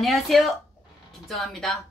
안녕하세요. 김정아입니다.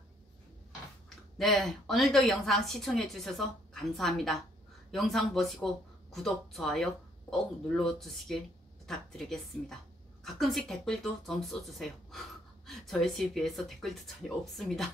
네 오늘도 영상 시청해 주셔서 감사합니다. 영상 보시고 구독 좋아요 꼭 눌러 주시길 부탁드리겠습니다. 가끔씩 댓글도 좀 써주세요. 저의 시에 비해서 댓글도 전혀 없습니다.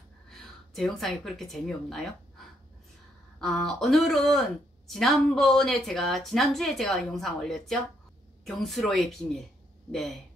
제 영상이 그렇게 재미없나요? 아, 오늘은 지난번에 제가 지난주에 제가 영상 올렸죠? 경수로의 비밀. 네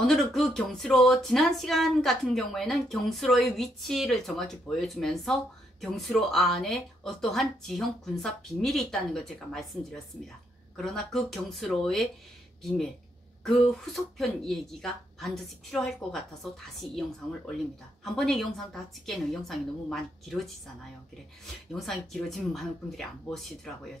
오늘은 그 경수로 지난 시간 같은 경우에는 경수로의 위치를 정확히 보여주면서 경수로 안에 어떠한 지형 군사 비밀이 있다는 걸 제가 말씀드렸습니다. 그러나 그 경수로의 비밀 그 후속편 얘기가 반드시 필요할 것 같아서 다시 이 영상을 올립니다. 한 번에 이 영상 다 찍기에는 영상이 너무 많이 길어지잖아요. 그래 영상이 길어지면 많은 분들이 안 보시더라고요.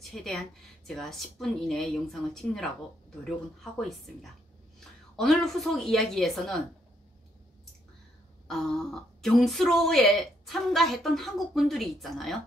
최대한 제가 10분 이내에 영상을 찍느라고 노력은 하고 있습니다. 오늘 후속 이야기에서는 어, 경수로에 참가했던 한국 분들이 있잖아요.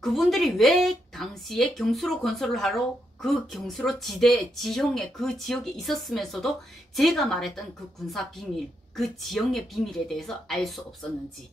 그분들이 왜 당시에 경수로 건설을 하러 그 경수로 지대 지형에 그 지역에 있었으면서도 제가 말했던 그 군사 비밀 그 지형의 비밀에 대해서 알 수 없었는지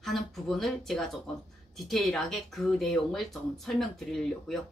하는 부분을 제가 조금 디테일하게 그 내용을 좀 설명드리려고요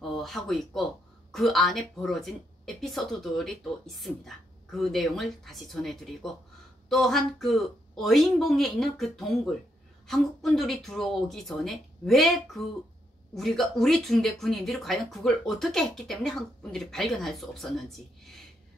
어, 하고 있고 그 안에 벌어진 에피소드들이 또 있습니다. 그 내용을 다시 전해드리고 또한 그 어인봉에 있는 그 동굴 한국 분들이 들어오기 전에 왜 그 우리가 우리 중대 군인들이 과연 그걸 어떻게 했기 때문에 한국 분들이 발견할 수 없었는지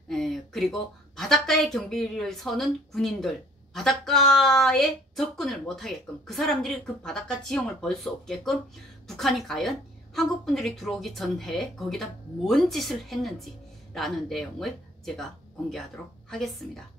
에, 그리고 바닷가에 경비를 서는 군인들 바닷가에 접근을 못하게끔 그 사람들이 그 바닷가 지형을 볼 수 없게끔 북한이 과연 한국 분들이 들어오기 전에 거기다 뭔 짓을 했는지 라는 내용을 제가 공개하도록 하겠습니다.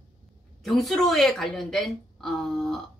경수로에 관련된 어,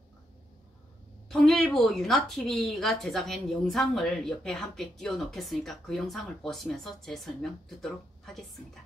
통일부 유나TV가 제작한 영상을 옆에 함께 띄워 놓겠으니까 그 영상을 보시면서 제 설명 듣도록 하겠습니다.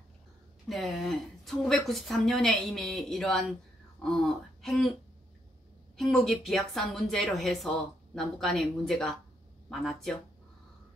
네, 1993년에 이미 이러한 어, 핵, 핵무기 비약산 문제로 해서 남북 간의 문제가 많았죠.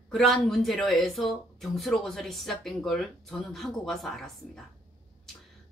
그러한 문제로 해서 경수로 건설이 시작된 걸 저는 한국 와서 알았습니다.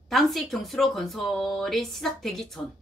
당시 경수로 건설이 시작되기 전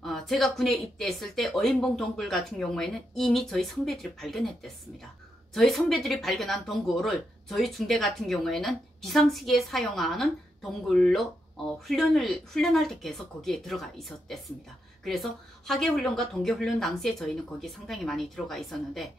어, 제가 군에 입대했을 때 어인봉 동굴 같은 경우에는 이미 저희 선배들이 발견했댔습니다. 저희 선배들이 발견한 동굴을 저희 중대 같은 경우에는 비상시기에 사용하는 동굴로 어, 훈련을 훈련할 때 계속 거기에 들어가 있었댔습니다. 그래서 하계훈련과 동계훈련 당시에 저희는 거기에 상당히 많이 들어가 있었는데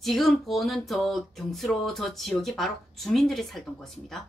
지금 보는 저 경수로 저 지역이 바로 주민들이 살던 곳입니다.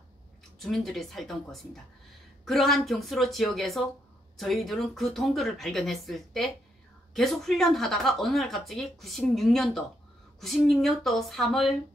주민들이 살던 곳입니다. 그러한 경수로 지역에서 저희들은 그 동굴을 발견했을 때 계속 훈련하다가 어느 날 갑자기 96년도 96년도 3월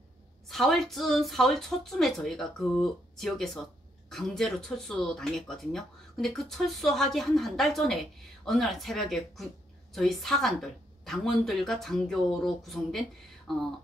4월쯤 4월 초쯤에 저희가 그 지역에서 강제로 철수당했거든요. 근데 그 철수하기 한 한 달 전에 어느 날 새벽에 구, 저희 사관들 당원들과 장교로 구성된 어,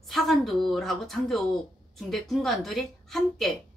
사관들하고 장교 중대 군관들이 함께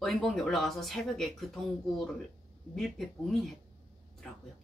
어인봉에 올라가서 새벽에 그 동굴을 밀폐 봉인했더라고요.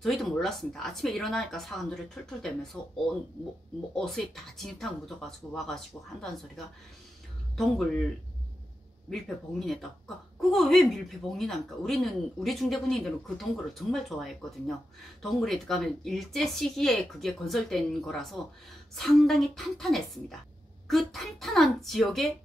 저희도 몰랐습니다. 아침에 일어나니까 사관들이 툴툴대면서 어, 뭐, 뭐 옷에 다 진흙탕 묻어가지고 와가지고 한다는 소리가 동굴 밀폐 봉인했다. 그러니까 그거 왜 밀폐 봉인합니까? 우리는 우리 중대군인들은 그 동굴을 정말 좋아했거든요. 동굴에 들어가면 일제 시기에 그게 건설된 거라서 상당히 탄탄했습니다. 그 탄탄한 지역에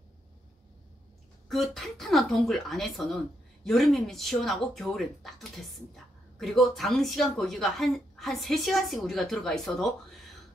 그 탄탄한 동굴 안에서는 여름이면 시원하고 겨울엔 따뜻했습니다. 그리고 장시간 거기가 한, 한 3시간씩 우리가 들어가 있어도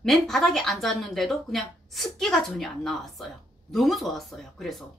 맨 바닥에 앉았는데도 그냥 습기가 전혀 안 나왔어요. 너무 좋았어요. 그래서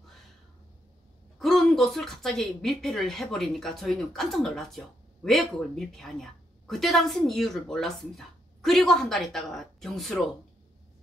그런 것을 갑자기 밀폐를 해버리니까 저희는 깜짝 놀랐죠. 왜 그걸 밀폐하냐. 그때 당시는 이유를 몰랐습니다. 그리고 한 달 있다가 경수로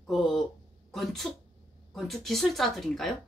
그 건축 건축 기술자들인가요?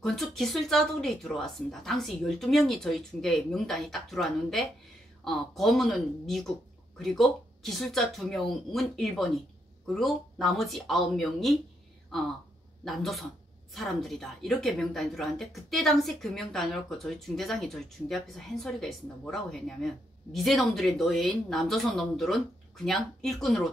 건축 기술자들이 들어왔습니다. 당시 12명이 저희 중대 명단이 딱 들어왔는데 어, 검은은 미국 그리고 기술자 2명은 일본이 그리고 나머지 9명이 어, 남조선 사람들이다. 이렇게 명단이 들어왔는데 그때 당시 그 명단을 놓고 저희 중대장이 저희 중대 앞에서 한 소리가 있습니다. 뭐라고 했냐면 미제놈들의 노예인 남조선 놈들은 그냥 일꾼으로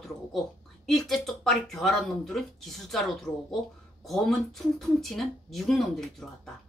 들어오고 일제 쪽발이 교활한 놈들은 기술자로 들어오고 검은 총통 치는 미국 놈들이 들어왔다.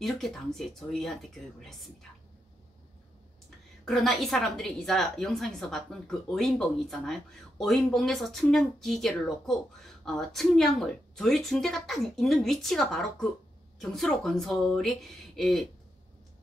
이렇게 당시에 저희한테 교육을 했습니다 그러나 이 사람들이 이자 영상에서 봤던 그 어인봉이 있잖아요. 어인봉에서 측량 기계를 놓고 어, 측량을 저희 중대가 딱 있는 위치가 바로 그 경수로 건설이 예,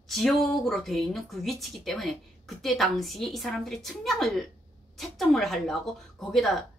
지역으로 되어 있는 그 위치이기 때문에 그때 당시에 이 사람들이 측량을 채점을 하려고 거기다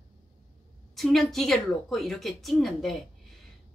측량 기계를 놓고 이렇게 찍는데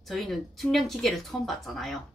저희는 측량 기계를 처음 봤잖아요.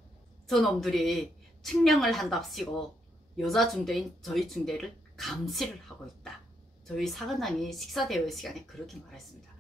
저놈들이 측량을 한답시고 여자 중대인 저희 중대를 감시를 하고 있다. 저희 사관장이 식사 대회 시간에 그렇게 말했습니다.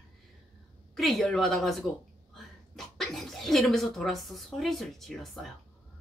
그래 열받아가지고 나쁜 냄새 이러면서 돌아서 소리를 질렀어요.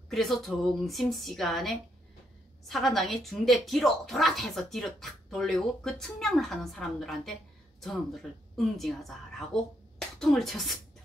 그래서 점심시간에 사관장이 중대 뒤로 돌아서 뒤로 탁 돌리고 그 측량을 하는 사람들한테 저놈들을 응징하자라고 소통을 쳤습니다.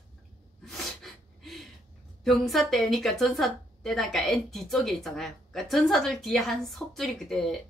병사 때니까 전사 때니까 N 뒤쪽에 있잖아요. 그러니까 전사들 뒤에 한 석줄이 그때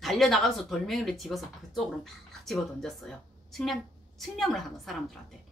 달려나가서 돌멩이를 집어서 그쪽으로 막 집어 던졌어요. 측량, 측량을 하는 사람들한테.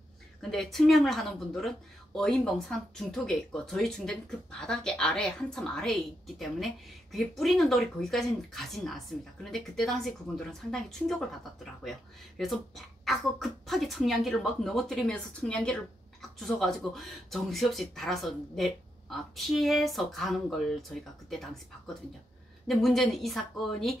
근데 측량을 하는 분들은 어인봉 산 중턱에 있고 저희 중대는 그 바닥에 아래 한참 아래에 있기 때문에 그게 뿌리는 돌이 거기까지는 가진 않습니다. 그런데 그때 당시 그분들은 상당히 충격을 받았더라고요. 그래서 막 급하게 청량기를 막 넘어뜨리면서 청량기를 막 주워가지고 정신없이 달아서 내, 아, 피해서 가는 걸 저희가 그때 당시 봤거든요. 근데 문제는 이 사건이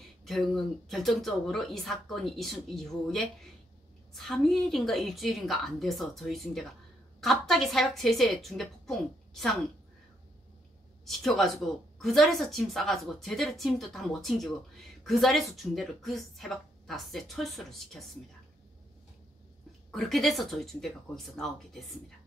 결, 결정적으로 이 사건이 있은 이후에 3일인가 일주일인가 안 돼서 저희 중대가 갑자기 새벽 3시에 중대 폭풍 기상 시켜가지고 그 자리에서 짐 싸가지고 제대로 짐도 다 못 챙기고 그 자리에서 중대를 그 새벽 5시에 철수를 시켰습니다. 그렇게 돼서 저희 중대가 거기서 나오게 됐습니다.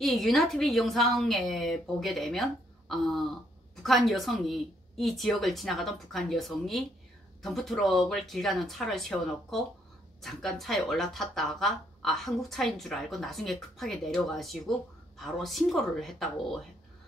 이 유나TV 영상에 보게 되면 어, 북한 여성이 이 지역을 지나가던 북한 여성이 덤프트럭을 길 가는 차를 세워놓고 잠깐 차에 올라탔다가 아 한국 차인 줄 알고 나중에 급하게 내려가시고 바로 신고를 했다고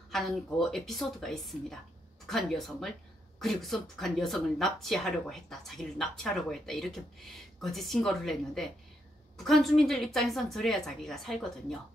하는 그 에피소드가 있습니다. 북한 여성을 그리고선 북한 여성을 납치하려고 했다. 자기를 납치하려고 했다. 이렇게 거짓 신고를 했는데 북한 주민들 입장에선 저래야 자기가 살거든요.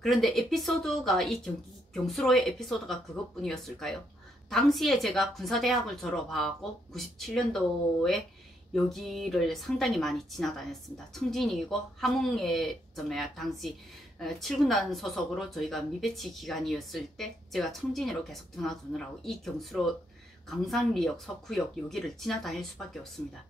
그런데 에피소드가 이 경, 경수로의 에피소드가 그것뿐이었을까요? 당시에 제가 군사대학을 졸업하고 97년도에 여기를 상당히 많이 지나다녔습니다. 청진이고 함흥에 점에 당시 7군단 소속으로 저희가 미배치 기간이었을 때 제가 청진이로 계속 드나드느라고 이 경수로 강산리역, 석구역 여기를 지나다닐 수밖에 없습니다.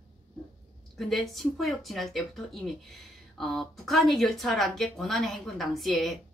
근데 신포역 지날 때부터 이미 어, 북한의 열차라는 게 고난의 행군 당시에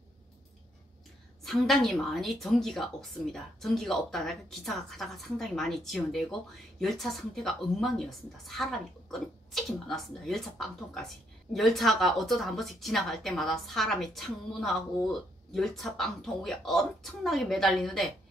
상당히 많이 전기가 없습니다. 전기가 없다는 기차가 가다가 상당히 많이 지연되고 열차 상태가 엉망이었습니다. 사람이 끔찍이 많았습니다. 열차 빵통까지. 열차가 어쩌다 한 번씩 지나갈 때마다 사람이 창문하고 열차 빵통 위에 엄청나게 매달리는데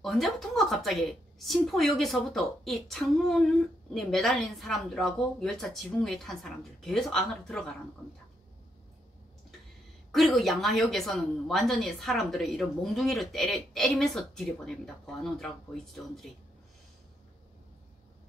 언제부턴가 갑자기 신포역에서부터 이 창문에 매달린 사람들하고 열차 지붕 위에 탄 사람들 계속 안으로 들어가라는 겁니다. 그리고 양화역에서는 완전히 사람들을 이런 몽둥이를 때리, 때리면서 들여보냅니다. 보안원들하고 보이지원들이.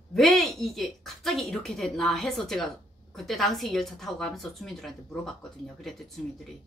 왜 이게 갑자기 이렇게 됐나 해서 제가 그때 당시 열차 타고 가면서 주민들한테 물어봤거든요. 그랬더니 주민들이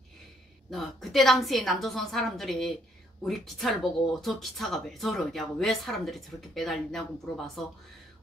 어, 그때 당시에 남조선 사람들이 우리 기차를 보고 저 기차가 왜 저러냐고 왜 사람들이 저렇게 매달리냐고 물어봐서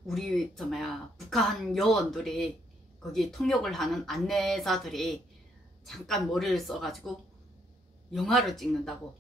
우리 저 뭐야 북한 여원들이 거기 통역을 하는 안내자들이 잠깐 머리를 써가지고 영화를 찍는다고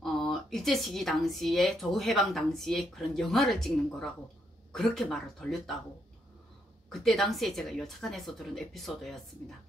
어, 일제시기 당시에 조해방 당시에 그런 영화를 찍는 거라고 그렇게 말을 돌렸다고 그때 당시에 제가 여차관에서 들은 에피소드였습니다.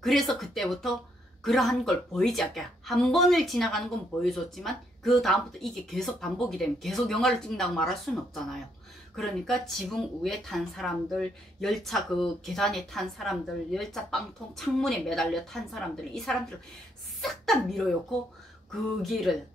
그래서 그때부터 그러한 걸 보이지 않게 한 번을 지나가는 건 보여줬지만 그 다음부터 이게 계속 반복이 되면 계속 영화를 찍는다고 말할 수는 없잖아요. 그러니까 지붕 위에 탄 사람들, 열차 그 계단에 탄 사람들, 열차 빵통 창문에 매달려 탄 사람들, 이 사람들을 싹 다 밀어놓고 그 길을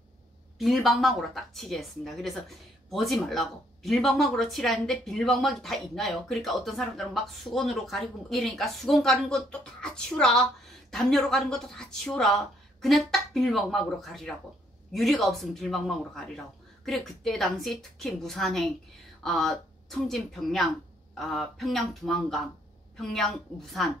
빌방막으로 딱 치게 했습니다. 그래서 보지 말라고. 빌방막으로 치라 했는데 빌방막이 다 있나요? 그러니까 어떤 사람들은 막 수건으로 가리고 이러니까 수건 가는 것도 다 치우라. 담요로 가는 것도 다 치우라. 그냥 딱 빌방막으로 가리라고. 유리가 없으면 빌방막으로 가리라고. 그래 그때 당시 특히 무산행 어, 청진 평양, 어, 평양 두만강, 평양 무산,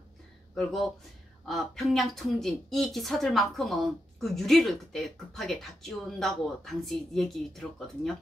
그리고 어, 평양 청진 이 기차들만큼은 그 유리를 그때 급하게 다 끼운다고 당시 얘기 들었거든요.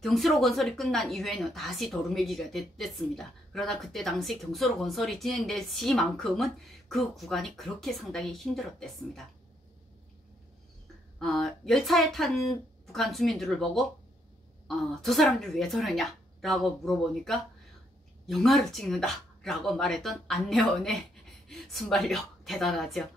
경수로 건설이 끝난 이후에는 다시 도루매기가 됐습니다. 그러나 그때 당시 경수로 건설이 진행될 시만큼은 그 구간이 그렇게 상당히 힘들었댔습니다. 어, 열차에 탄 북한 주민들을 보고 어, 저 사람들이 왜 저러냐 라고 물어보니까 영화를 찍는다 라고 말했던 안내원의 순발력 대단하죠.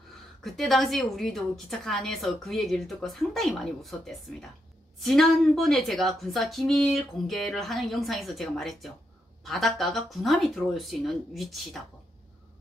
그때 당시 우리도 기차카 안에서 그 얘기를 듣고 상당히 많이 웃었댔습니다. 지난번에 제가 군사 기밀 공개를 하는 영상에서 제가 말했죠. 바닷가가 군함이 들어올 수 있는 위치다고.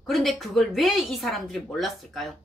그런데 그걸 왜 이 사람들이 몰랐을까요?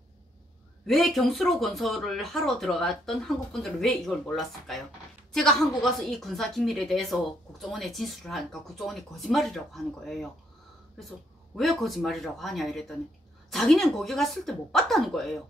왜 경수로 건설을 하러 들어갔던 한국분들은 왜 이걸 몰랐을까요? 제가 한국 와서 이 군사 기밀에 대해서 국정원에 진술을 하니까 국정원이 거짓말이라고 하는 거예요. 그래서 왜 거짓말이라고 하냐 이랬더니 자기는 거기 갔을 때 못 봤다는 거예요.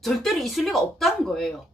절대로 있을 리가 없다는 거예요.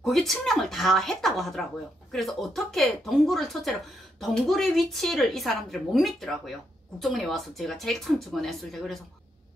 거기 측량을 다 했다고 하더라고요. 그래서 어떻게 동굴을 첫째로 동굴의 위치를 이 사람들이 못 믿더라고요. 국정원에 와서 제가 제일 처음 증언했을 때 그래서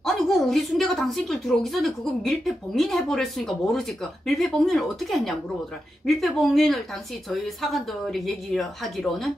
아니 그 우리 중대가 당신들 들어오기 전에 그거 밀폐 봉인 해버렸으니까 모르지 그 밀폐 봉인을 어떻게 했냐 물어보더라. 밀폐 봉인을 당시 저희 사관들이 얘기하기로는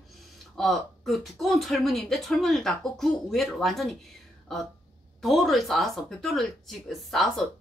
어 그 두꺼운 철문인데 철문을 닫고 그 위에를 완전히 어 돌을 쌓아서 벽돌을 쌓아서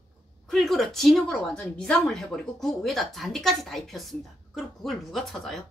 흙으로 진흙으로 완전히 미장을 해버리고 그 위에다 잔디까지 다 입혔습니다. 그럼 그걸 누가 찾아요?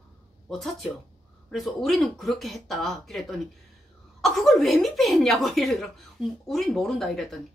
못 찾죠. 그래서 우리는 그렇게 했다. 그랬더니 아 그걸 왜密閉했냐고 이러더라. 음, 우린 모른다 이랬더니.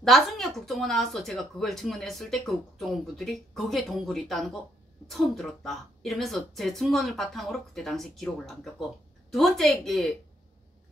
나중에 국정원 나와서 제가 그걸 증언했을 때 그 국정원 분들이 거기에 동굴이 있다는 거 처음 들었다. 이러면서 제 증언을 바탕으로 그때 당시 기록을 남겼고 두 번째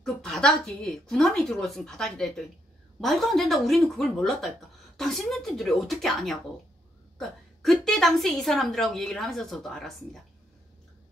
그 바닥이 군함이 들어왔으면 바닥이 됐더니 말도 안 된다. 우리는 그걸 몰랐다니까. 당신네들이 어떻게 아냐고. 그러니까 그때 당시 이 사람들하고 얘기를 하면서 저도 알았습니다.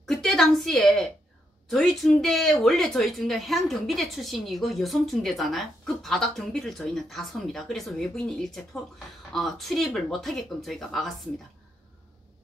그때 당시에 저희 중대 원래 저희 중대 해양 경비대 출신이고 여성 중대잖아요. 그 바닥 경비를 저희는 다 섭니다. 그래서 외부인이 일체 토, 어, 출입을 못하게끔 저희가 막았습니다.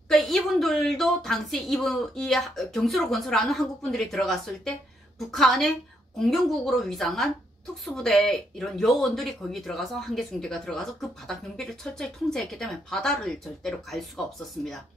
그러니까 이분들도 당시 이분 이 경수로 건설하는 한국 분들이 들어갔을 때 북한의 공병국으로 위장한 특수부대 이런 여원들이 거기 들어가서 한개 중대가 들어가서 그 바다 경비를 철저히 통제했기 때문에 바다를 절대로 갈 수가 없었습니다.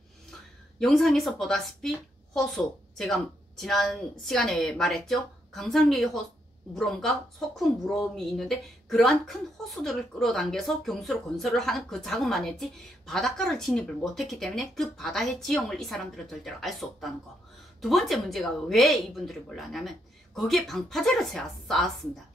영상에서 보다시피 호수 제가 지난 시간에 말했죠. 강상리 호, 물엄과 석훈 물엄이 있는데 그러한 큰 호수들을 끌어당겨서 경수로 건설을 하는 그 작업만 했지 바닷가를 진입을 못했기 때문에 그 바다의 지형을 이 사람들은 절대로 알 수 없다는 거. 두 번째 문제가 왜 이분들이 몰랐냐면 거기에 방파제를 쌓았습니다.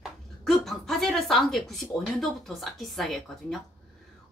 그 방파제를 쌓은 게 95년도부터 쌓기 시작했거든요.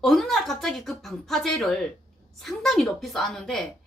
어느 날 갑자기 그 방파제를 상당히 높이 쌓았는데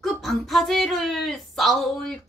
그 방파제를 쌓을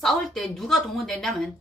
싸울 때 누가 동원됐냐면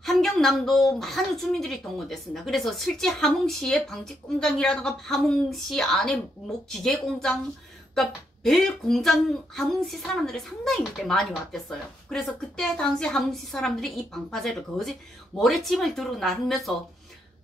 함경남도 많은 주민들이 동원됐습니다. 그래서 실제 함흥시의 방직 공장이라든가 함흥시 안에 뭐 기계 공장, 그러니까 벨 공장 함흥시 사람들이 상당히 그때 많이 왔댔어요. 그래서 그때 당시 함흥시 사람들이 이 방파제를 거짓 모래침을 들어 나르면서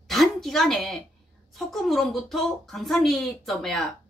단기간에 석금으로부터 강산리 저 뭐야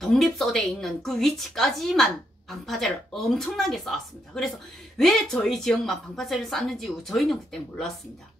독립서대에 있는 그 위치까지만 방파제를 엄청나게 쌓았습니다. 그래서 왜 저희 지역만 방파제를 쌓는지 저희는 그때 몰랐습니다.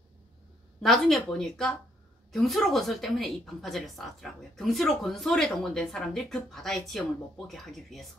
나중에 보니까 경수로 건설 때문에 이 방파제를 쌓았더라고요. 경수로 건설에 동원된 사람들이 그 바다의 지형을 못 보게 하기 위해서.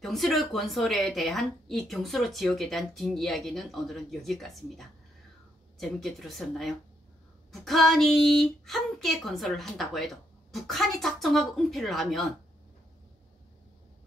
경수로 건설에 대한 이 경수로 지역에 대한 뒷이야기는 오늘은 여기까지입니다. 재밌게 들으셨나요? 북한이 함께 건설을 한다고 해도 북한이 작정하고 응패를 하면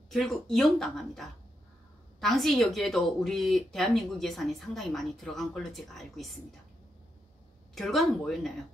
결국 이용당합니다. 당시 여기에도 우리 대한민국 예산이 상당히 많이 들어간 걸로 제가 알고 있습니다. 결과는 뭐였나요?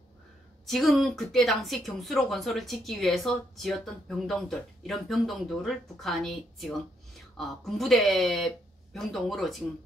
지금 그때 당시 경수로 건설을 짓기 위해서 지었던 병동들 이런 병동들을 북한이 지금 어, 군부대 병동으로 지금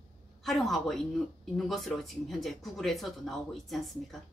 활용하고 있는, 있는 것으로 지금 현재 구글에서도 나오고 있지 않습니까?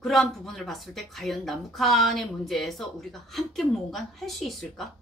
그러한 부분을 봤을 때 과연 남북한의 문제에서 우리가 함께 무언가 할 수 있을까?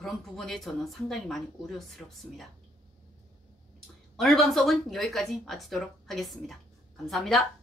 그런 부분에 저는 상당히 많이 우려스럽습니다. 오늘 방송은 여기까지 마치도록 하겠습니다. 감사합니다.